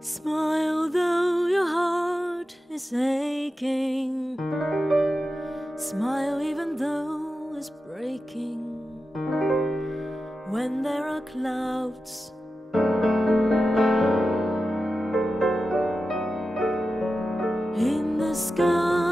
Smile though your heart is aching. Smile even though it's breaking. When there are clouds in the sky,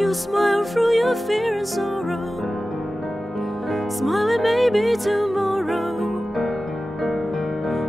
you smile through your fear and sorrow, smile and maybe tomorrow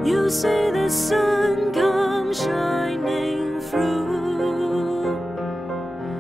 you see the sun come shining through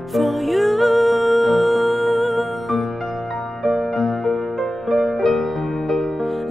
for you.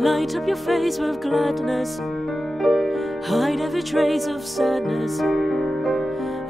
Light up your face with gladness, hide every trace of sadness.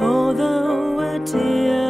Although a tear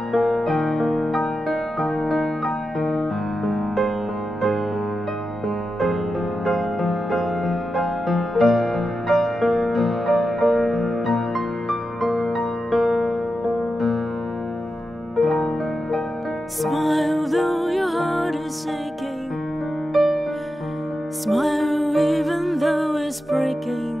Smile even though it's breaking.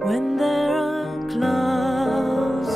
When there are clouds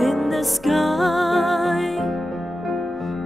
in the sky,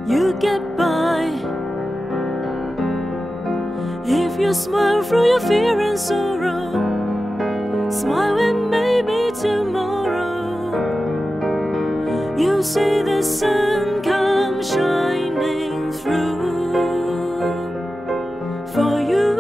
you get by. If you smile through your fear and sorrow, smile and maybe tomorrow. You see the for you.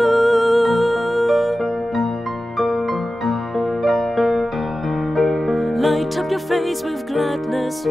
Light up your face with gladness,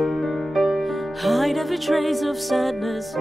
hide every trace of sadness.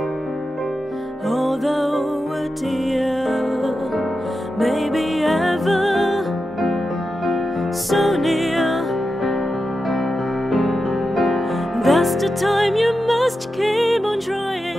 Although a tear may be ever so near. That's the time you must keep on trying.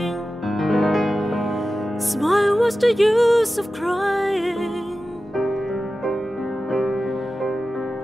Smile, what's the use of crying?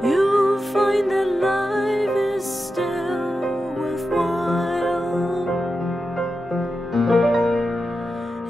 You'll find that life is still worthwhile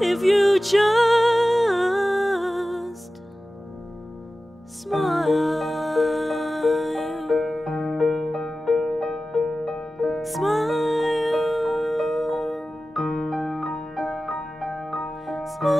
if you just smile. smile,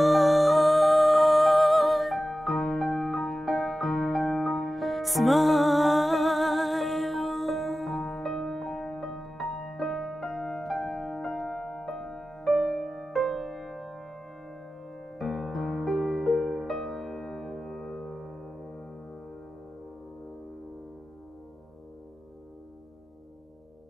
smile.